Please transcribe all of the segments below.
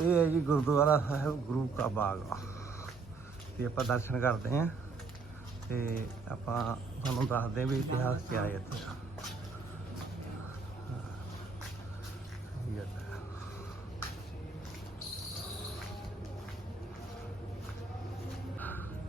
ਇਹ ਹੈ ਜੀ ਗੁਰਦੁਆਰਾ ਸਾਹਿਬ ਗੁਰੂ ਕਾ ਬਾਗ। ਤੇ ਆਪਾਂ ਦਰਸ਼ਨ ਕਰਦੇ ਆਂ ਤੇ ਆਪਾਂ ਤੁਹਾਨੂੰ ਦੱਸਦੇ ਆਂ ਵੀ ਇਤਿਹਾਸ ਕੀ ਹੈ ਇੱਥੇ। ਇਹ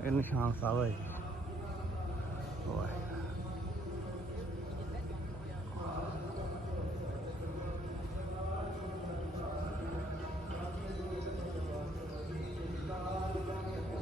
ਇਹ ਨਿਸ਼ਾਨ ਸਾਹਿਬ ਹੈ।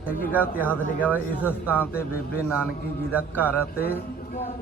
ਹਕੀਕਤ ਇਤਿਹਾਸ ਲਿਖਿਆ ਹੋਇਆ ਇਸ ਸਥਾਨ ਤੇ ਬੇਬੇ ਨਾਨਕੀ ਜੀ ਦਾ ਘਰ ਅਤੇ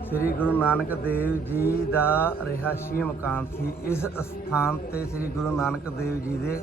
ਸ੍ਰੀ ਗੁਰੂ ਨਾਨਕ ਦੇਵ ਜੀ ਦਾ ਰਿਹਾਇਸ਼ੀ ਮਕਾਨ ਸੀ। ਇਸ ਸਥਾਨ ਤੇ ਸ੍ਰੀ ਗੁਰੂ ਨਾਨਕ ਦੇਵ ਜੀ ਦੇ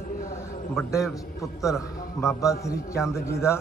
ਵੱਡੇ ਪੁੱਤਰ ਬਾਬਾ ਸ੍ਰੀ ਚੰਦ ਜੀ ਦਾ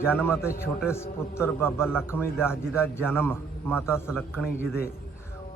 ਜਨਮ ਅਤੇ ਛੋਟੇ ਸੁਪੁੱਤਰ ਬਾਬਾ ਲਖਮੀ ਦਾਸ ਜੀ ਦਾ ਜਨਮ ਮਾਤਾ ਸੁਲੱਖਣੀ ਜੀ ਦੇ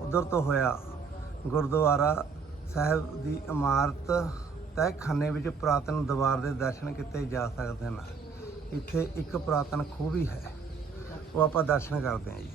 ਉਧਰ ਤੋਂ ਹੋਇਆ। ਗੁਰਦੁਆਰਾ ਸਾਹਿਬ ਦੀ ਇਮਾਰਤ ਤਹਿਖਾਨੇ ਵਿੱਚ ਪੁਰਾਤਨ ਦੀਵਾਰ ਦੇ ਦਰਸ਼ਨ ਕੀਤੇ ਜਾ ਸਕਦੇ ਹਨ। ਇੱਥੇ ਇੱਕ ਪੁਰਾਤਨ ਖੂਹ ਵੀ ਹੈ। ਉਹ ਆਪਾਂ ਦਰਸ਼ਨ ਕਰਦੇ ਹਾਂ ਜੀ।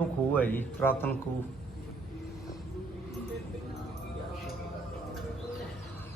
ਉਹ ਖੂਹ ਹੈ ਜੀ ਪੁਰਾਤਨ ਖੂਹ।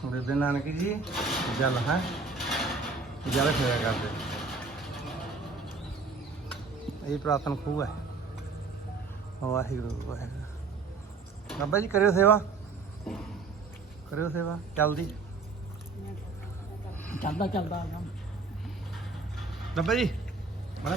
ਬੇਬੇ ਨਾਨਕੀ ਜੀ ਜਲ ਹੈ। ਜਲ ਖਿਆ ਕਰਦੇ। ਇਹ ਪੁਰਾਤਨ ਖੂਹ ਹੈ। ਵਾਹਿਗੁਰੂ ਵਾਹਿਗੁਰੂ। ਬਾਬਾ ਜੀ ਕਰਿਓ ਸੇਵਾ। ਕਰਿਓ ਸੇਵਾ। ਚੱਲਦੀ। ਚੱਲਦਾ ਚੱਲਦਾ। ਡੱਬਾ ਜੀ। ਮਾਰਾ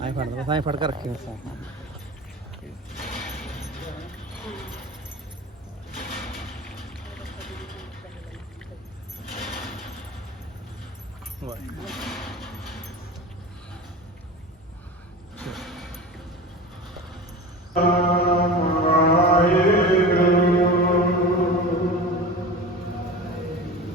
ਆਈ ਫੜ ਦੋ ਸਾਈ ਫੜ ਕੇ ਰੱਖੀ ਉਸ ਵਾਹ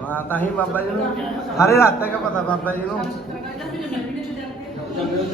ਹਾਂ ਤਾਂ ਹੀ ਬਾਬਾ ਜੀ ਨੂੰ ਸਾਰੇ ਰਾਤੇ ਕਾ ਪਤਾ ਬਾਬਾ ਜੀ ਨੂੰ।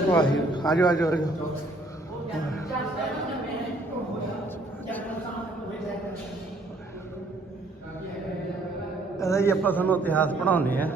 ਵਾਹਿਗੁਰੂ। ਆਜੋ ਆਜੋ ਆਜੋ। ਇਹਦਾ ਜੀ ਆਪਾਂ ਤੁਹਾਨੂੰ ਇਤਿਹਾਸ ਪੜਾਉਂਦੇ ਆ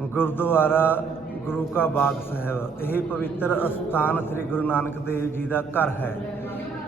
ਗੁਰਦੁਆਰਾ ਗੁਰੂ ਕਾ ਬਾਗ ਸਾਹਿਬ, ਇਹ ਪਵਿੱਤਰ ਅਸਥਾਨ ਸ੍ਰੀ ਗੁਰੂ ਨਾਨਕ ਦੇਵ ਜੀ ਦਾ ਘਰ ਹੈ।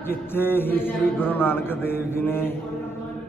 ਜਿੱਥੇ ਹੀ ਸ੍ਰੀ ਗੁਰੂ ਨਾਨਕ ਦੇਵ ਜੀ ਨੇ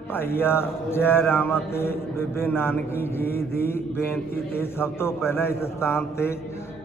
ਭਾਈਆ ਜੈ ਰਾਮ ਅਤੇ ਬੇਬੇ ਨਾਨਕੀ ਜੀ ਦੀ ਬੇਨਤੀ ਤੇ ਸਭ ਤੋਂ ਪਹਿਲਾਂ ਇਸ ਸਥਾਨ ਤੇ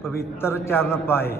ਪਵਿੱਤਰ ਚਰਨ ਪਾਏ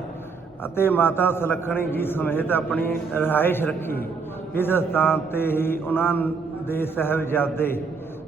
ਅਤੇ ਮਾਤਾ ਸੁਲੱਖਣੀ ਜੀ ਸਮੇਤ ਆਪਣੀ ਰਿਹਾਇਸ਼ ਰੱਖੀ। ਇਸ ਸਥਾਨ ਤੇ ਹੀ ਉਹਨਾਂ ਦੇ ਸਹਿਬਜ਼ਾਦੇ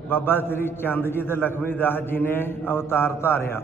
ਬਾਬਾ ਸ੍ਰੀ ਚੰਦ ਜੀ ਤੇ ਲਖਮੀ ਦਾਸ ਜੀ ਨੇ ਅਵਤਾਰ ਧਾਰਿਆ।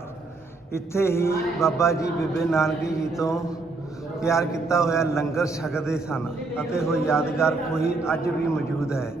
ਇੱਥੇ ਹੀ ਬਾਬਾ ਜੀ ਬੀਬੇ ਨਾਨਕੀ ਜੀ ਤੋਂ ਤਿਆਰ ਕੀਤਾ ਹੋਇਆ ਲੰਗਰ ਛਕਦੇ ਸਨ ਅਤੇ ਉਹ ਯਾਦਗਾਰ ਖੂਹੀ ਅੱਜ ਵੀ ਮੌਜੂਦ ਹੈ।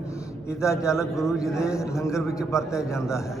ਇਹਦਾ ਜਲ ਗੁਰੂ ਜੀ ਦੇ ਲੰਗਰ ਵਿੱਚ ਵਰਤਿਆ ਜਾਂਦਾ ਹੈ।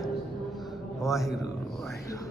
ਵਾਹਿਗੁਰੂ ਵਾਹਿਗੁਰੂ।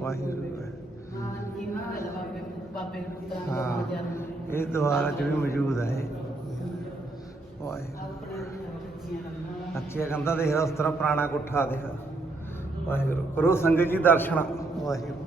ਵਾਹਿਗੁਰੂ ਵਾਹਿਗੁਰੂ। ਹਾਂ। ਇਹ ਦੁਆਰਾ ਚ ਵੀ ਮੌਜੂਦ ਹੈ ਇਹ। ਵਾਹਿਗੁਰੂ ਅੱਛੀਆਂ ਕੰਧਾਂ ਦੇਖ ਰਿਹਾ ਉਸ ਤਰ੍ਹਾਂ ਪੁਰਾਣਾ ਕੋਠਾ ਦੇਖ ਵਾਹਿਗੁਰੂ ਕਰੋ ਸੰਗਤ ਜੀ ਦਰਸ਼ਨ। ਵਾਹਿਗੁਰੂ।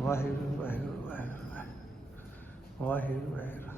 ਵਾਹਿਗੁਰੂ ਵਾਹਿਗੁਰੂ ਵਾਹਿਗੁਰੂ। ਵਾਹਿਗੁਰੂ ਵਾਹਿਗੁਰੂ।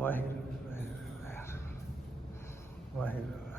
ਵਾਹਿਗੁਰੂ ਵਾਹਿਗੁਰੂ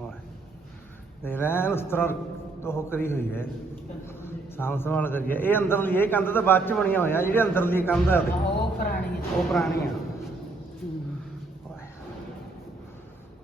ਵਾਹਿਗੁਰੂ। ਦੇ ਰਹਿਣ ਉਸ ਤਰ੍ਹਾਂ ਉਹ ਕਰੀ ਹੋਈ ਹੈ। ਸਾਂਭ ਸੰਭਾਲ ਕਰੀ ਹੈ ਇਹ ਅੰਦਰਲੀ ਇਹ ਕੰਧ ਤਾਂ ਬਾਅਦ ਚ ਬਣੀਆਂ ਹੋਈਆਂ ਜਿਹੜੀ ਅੰਦਰਲੀ ਕੰਧ ਹੈ ਉਹਦੀ, ਉਹ ਪੁਰਾਣੀ ਹੈ ਉਹ ਪੁਰਾਣੀ ਆ ਵਾਹਿਗੁਰੂ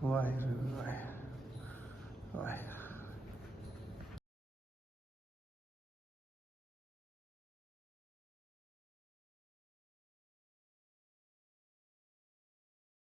ਵਾਹਿਗੁਰੂ ਵਾਹਿਗੁਰੂ ਵਾਹਿਗੁਰੂ।